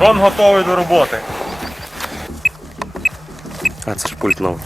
Дрон готовий до роботи. А це ж пульт новий.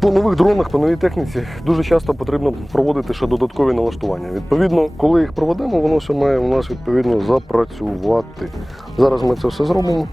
По нових дронах, по новій техніці дуже часто потрібно проводити ще додаткові налаштування. Відповідно, коли їх проведемо, воно все має у нас відповідно запрацювати. Зараз ми це все зробимо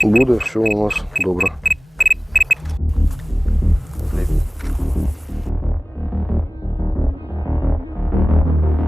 і буде все у нас добре.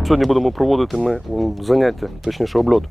Сьогодні будемо проводити ми заняття, точніше обльот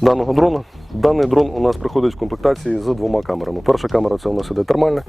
даного дрона. Даний дрон у нас приходить в комплектації з двома камерами. Перша камера це у нас іде термальна,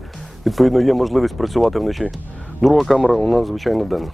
відповідно, є можливість працювати вночі. Друга камера у нас звичайно денна.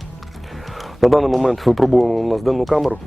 На даний момент випробуємо у нас денну камеру.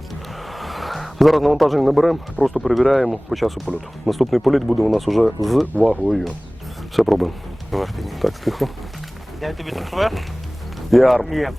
Зараз навантаження не беремо, просто перевіряємо по часу польоту. Наступний політ буде у нас уже з вагою. Все пробуємо. Так, тихо. Я тобі трохи Є арм. Є.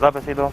Запис відео.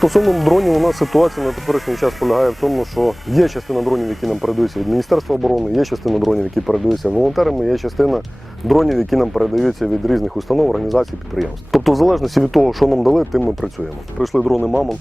Стосовно дронів, у нас ситуація на теперішній час полягає в тому, що є частина дронів, які нам передаються від Міністерства оборони, є частина дронів, які передаються волонтерами, є частина дронів, які нам передаються від різних установ, організацій, підприємств. Тобто, в залежності від того, що нам дали, тим ми працюємо. Прийшли дрони Мамонт.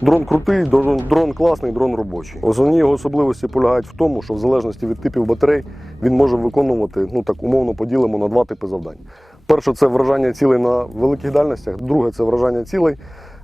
Дрон крутий, дрон, класний, дрон робочий. Основні його особливості полягають в тому, що в залежності від типів батарей він може виконувати, ну так умовно поділимо на два типи завдань. Перше це вражання цілей на великих дальностях, друге це вражання цілей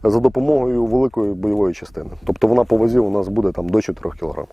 за допомогою великої бойової частини. Тобто вона по вазі у нас буде там до 4 кг.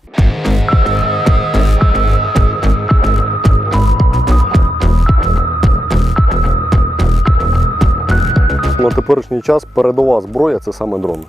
На теперішній час передова зброя це саме дрон.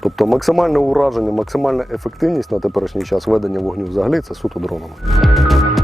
Тобто максимальне ураження, максимальна ефективність на теперішній час ведення вогню взагалі це суто дронами.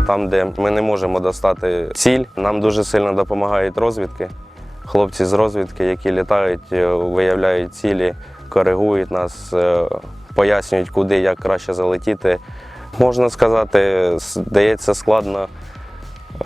Там, де ми не можемо достати ціль, нам дуже сильно допомагають розвідки. Хлопці з розвідки, які літають, е, виявляють цілі, коригують нас, е, пояснюють, куди як краще залетіти. Можна сказати, здається, складно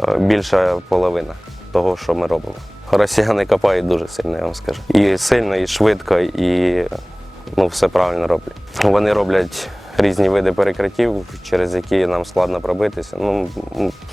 е, більша половина того, що ми робимо. Росіяни копають дуже сильно, я вам скажу. І сильно, і швидко, і ну, все правильно роблять. Вони роблять різні види перекриттів, через які нам складно пробитися. Ну,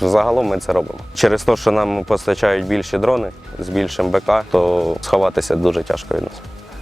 загалом ми це робимо. Через те, що нам постачають більші дрони з більшим БК, то сховатися дуже тяжко від нас.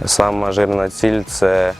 Сама жирна ціль це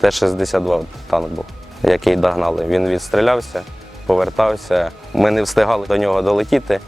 Т-62 танк був, який догнали. Він відстрілявся, повертався. Ми не встигали до нього долетіти.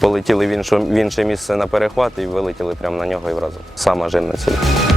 Полетіли в інше, місце на перехват і вилетіли прямо на нього і вразили. Сама жирна ціль.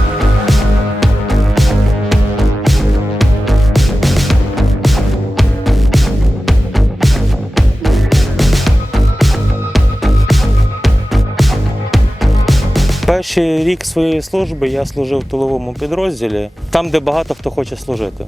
Перший рік своєї служби я служив в тиловому підрозділі, там, де багато хто хоче служити.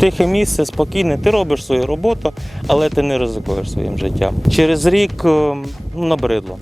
Тихе місце, спокійне, ти робиш свою роботу, але ти не ризикуєш своїм життям. Через рік е, ну, набридло.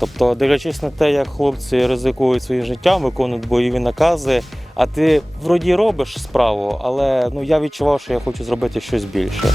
Тобто, дивлячись на те, як хлопці ризикують своїм життям, виконують бойові накази, а ти вроді робиш справу, але ну, я відчував, що я хочу зробити щось більше.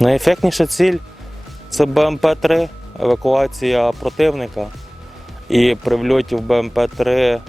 Найефектніша ціль це БМП-3, евакуація противника. І при вльоті в БМП-3 е,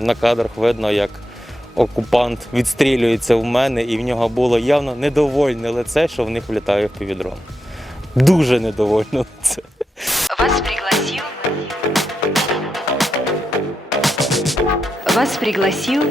на кадрах видно, як окупант відстрілюється в мене, і в нього було явно недовольне лице, що в них влітає в півідрон. Дуже недовольне лице. Вас пригласил... Вас пригласил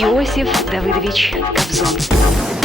Иосиф Давыдович Кобзон. Кобзон,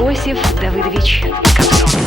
Иосиф Давыдович Кобзон.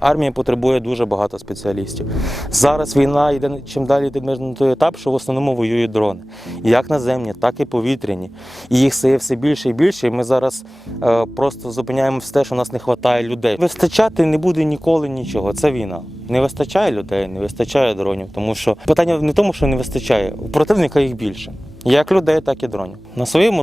Армія потребує дуже багато спеціалістів. Зараз війна йде чим далі йде на той етап, що в основному воюють дрони. Як наземні, так і повітряні. І їх стає все більше і більше. І ми зараз е, просто зупиняємо все, що у нас не вистачає людей. Вистачати не буде ніколи нічого. Це війна. Не вистачає людей, не вистачає дронів. Тому що питання не в тому, що не вистачає. У противника їх більше. Як людей, так і дронів. На своєму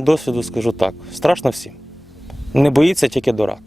досвіду скажу так: страшно всім. Не боїться тільки дурак.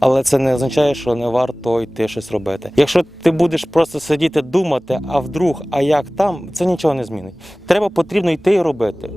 Але це не означає, що не варто йти щось робити. Якщо ти будеш просто сидіти думати, а вдруг, а як там, це нічого не змінить. Треба потрібно йти і робити.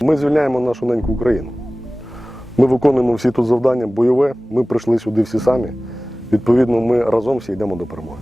Ми звільняємо нашу неньку Україну. Ми виконуємо всі тут завдання бойове. Ми прийшли сюди всі самі. Відповідно, ми разом всі йдемо до перемоги.